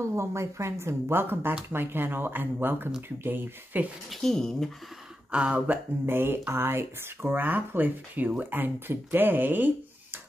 Hello, my friends, and welcome back to my channel, and welcome to day 15 of May I Scrap Lift You. And today,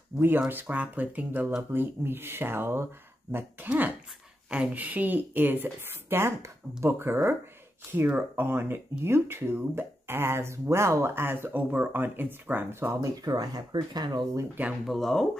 we are scrap lifting the lovely Michele McCants. And she is Stamp Booker here on YouTube, as well as over on Instagram. So I'll make sure I have her channel linked down below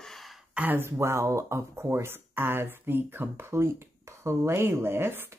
as well, of course, as the complete playlist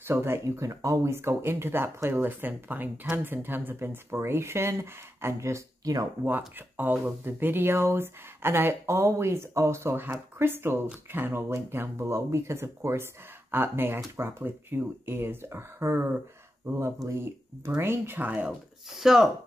so that you can always go into that playlist and find tons and tons of inspiration and just, you know, watch all of the videos. And I always also have Crystal's channel linked down below because, of course, uh, May I Scrap Lift You is her lovely brainchild. So,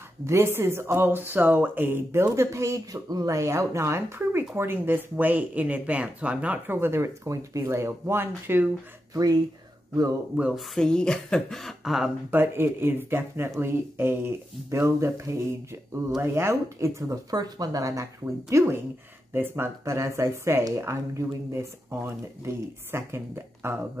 this is also a Build-A-Page layout. Now, I'm pre-recording this way in advance, so I'm not sure whether it's going to be layout one, two, three. We'll, we'll see. um, but it is definitely a Build-A-Page layout. It's the first one that I'm actually doing this month. But as I say, I'm doing this on the 2nd of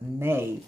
May.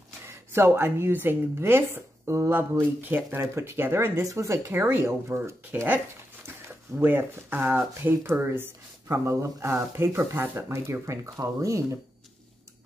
So I'm using this lovely kit that I put together. And this was a carryover kit with uh, papers from a uh, paper pad that my dear friend Colleen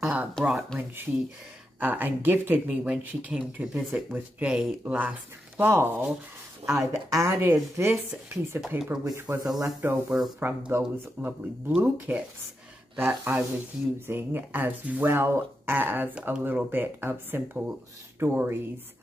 uh, brought when she, uh, and gifted me when she came to visit with Jay last fall. I've added this piece of paper, which was a leftover from those lovely blue kits that I was using, as well as a little bit of Simple Stories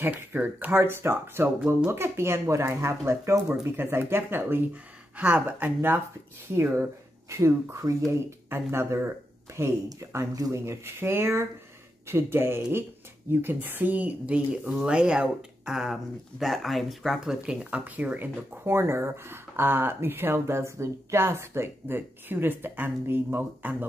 textured cardstock. So we'll look at the end what I have left over because I definitely have enough here to create another page. I'm doing a share today. You can see the layout um, that I'm scrap lifting up here in the corner. Uh, Michele does the just the, the cutest and the most and the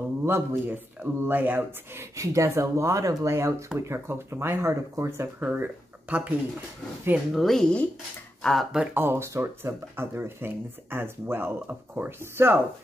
loveliest layouts. She does a lot of layouts which are close to my heart, of course, of her puppy Finley, uh, but all sorts of other things as well, of course. So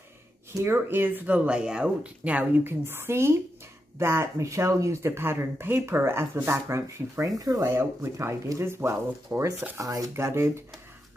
here is the layout. Now you can see that Michele used a pattern paper as the background. She framed her layout, which I did as well, of course. I gutted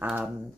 um,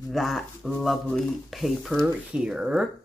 that lovely paper here.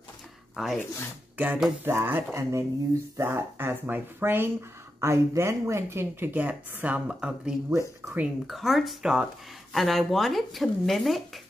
I gutted that and then used that as my frame. I then went in to get some of the whipped cream cardstock and I wanted to mimic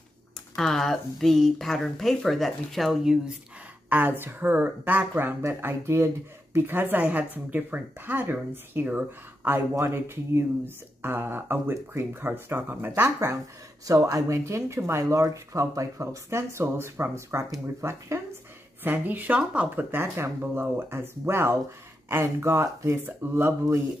uh, the pattern paper that Michele used as her background, but I did, because I had some different patterns here, I wanted to use uh, a whipped cream cardstock on my background. So I went into my large 12 by 12 stencils from Scrapping Reflections, Sandy Shop, I'll put that down below as well, and got this lovely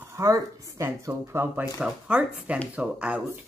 heart stencil, 12 by 12 heart stencil out,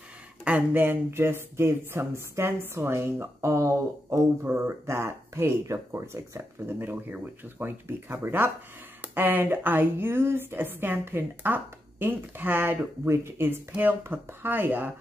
and then just did some stenciling all over that page, of course, except for the middle here, which was going to be covered up. And I used a Stampin' Up ink pad, which is Pale Papaya,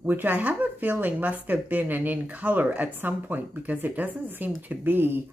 which I have a feeling must have been an in color at some point because it doesn't seem to be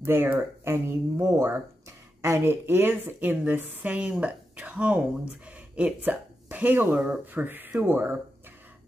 there anymore and it is in the same tones. It's paler for sure,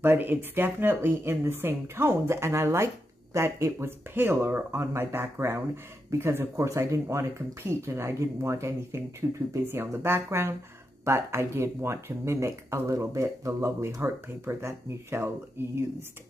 but it's definitely in the same tones. And I like that it was paler on my background because, of course, I didn't want to compete and I didn't want anything too, too busy on the background. But I did want to mimic a little bit the lovely heart paper that Michele used.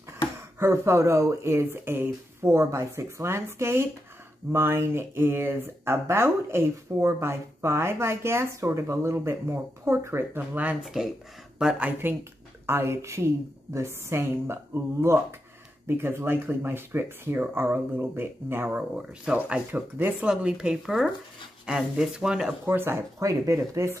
Her photo is a 4 by 6 landscape. Mine is about a four by five, I guess, sort of a little bit more portrait than landscape. But I think I achieved the same look because likely my strips here are a little bit narrower. So I took this lovely paper and this one, of course, I have quite a bit of this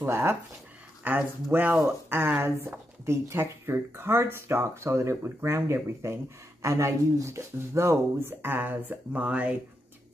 left, as well as the textured cardstock so that it would ground everything. And I used those as my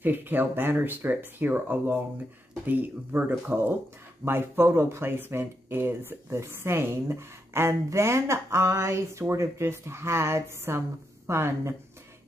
fishtail banner strips here along the vertical. My photo placement is the same. And then I sort of just had some fun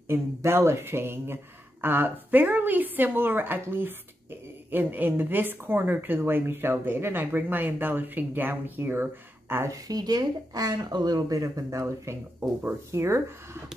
embellishing Uh, fairly similar, at least in, in this corner to the way Michele did. And I bring my embellishing down here as she did, and a little bit of embellishing over here.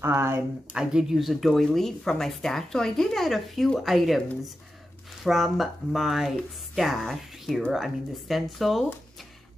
Um, I did use a doily from my stash, so I did add a few items from my stash here. I mean, the stencil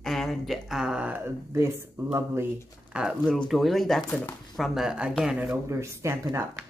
and uh, this lovely uh, little doily. That's an, from, a, again, an older Stampin' Up!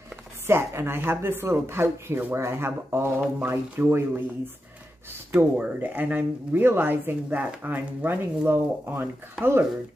set. And I have this little pouch here where I have all my doilies stored. And I'm realizing that I'm running low on colored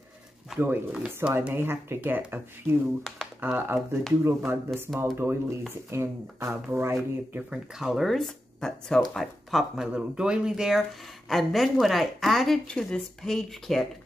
doilies. So I may have to get a few uh, of the Doodlebug, the small doilies in a variety of different colors. But so I popped my little doily there. And then what I added to this page kit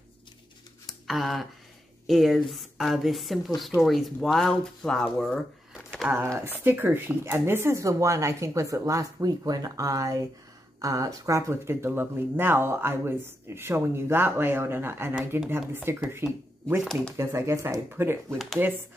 uh, is uh, this Simple Stories Wildflower uh, sticker sheet. And this is the one, I think, was it last week when I uh, scrap lifted the lovely Mel. I was showing you that layout and I, and I didn't have the sticker sheet with me because I guess I put it with this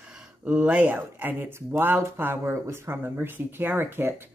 layout. And it's Wildflower. It was from a Mercy Tiara kit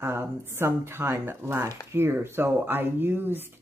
um, sometime last year. So I used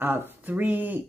uh, three,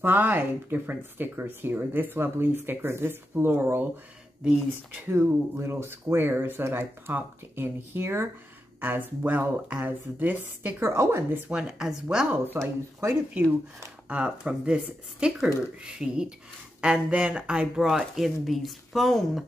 five different stickers here. This lovely sticker, this floral, these two little squares that I popped in here, as well as this sticker. Oh, and this one as well. So I used quite a few uh, from this sticker sheet. And then I brought in these foam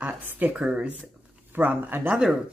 uh, stickers from another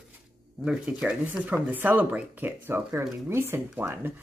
Mercy Care. This is from the Celebrate kit, so a fairly recent one.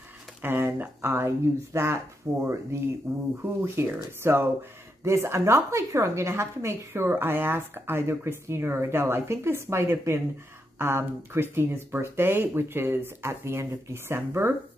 And I use that for the woohoo here. So this, I'm not quite sure. I'm going to have to make sure I ask either Christina or Adele. I think this might have been um, Christina's birthday, which is at the end of December.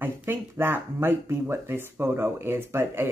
I think that might be what this photo is. But uh,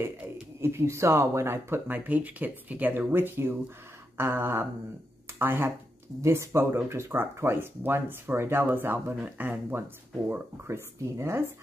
if you saw when I put my page kits together with you, um, I have this photo just cropped twice, once for Adela's album and once for Christina's.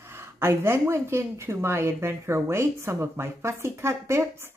I then went into my Adventure Awaits, some of my fussy cut bits,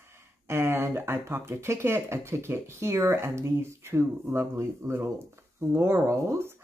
and I popped a ticket, a ticket here, and these two lovely little florals,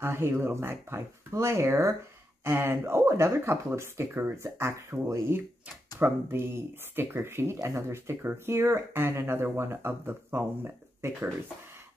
a Hey Little Magpie Flare, and oh, another couple of stickers actually from the sticker sheet, another sticker here, and another one of the foam thickers.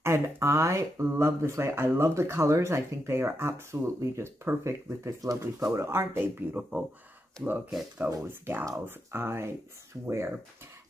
And I love this layout. I love the colors. I think they are absolutely just perfect with this lovely photo. Aren't they beautiful? Look at those gals, I swear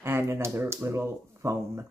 and another little foam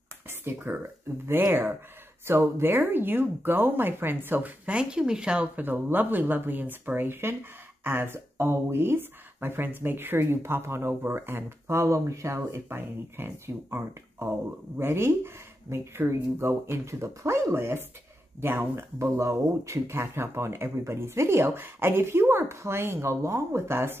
sticker there. So there you go, my friends. So thank you, Michele, for the lovely, lovely inspiration. As always, my friends, make sure you pop on over and follow Michele if by any chance you aren't already. Make sure you go into the playlist down below to catch up on everybody's video. And if you are playing along with us,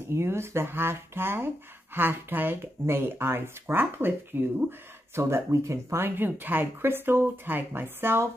use the hashtag hashtag may I scrap lift you so that we can find you. Tag Crystal, tag myself,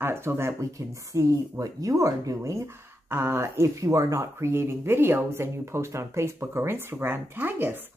uh, so that we can see what you are doing. Uh, if you are not creating videos and you post on Facebook or Instagram, tag us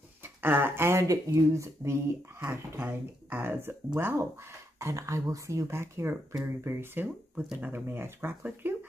uh, and use the hashtag as well. And I will see you back here very, very soon with another May I Scrap With You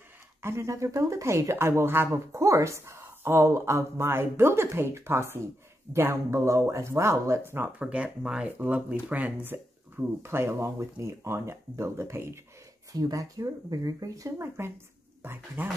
and another Build-A-Page. I will have, of course, all of my Build-A-Page posse down below as well. Let's not forget my lovely friends who play along with me on Build-A-Page. See you back here very, very soon, my friends. Bye for now.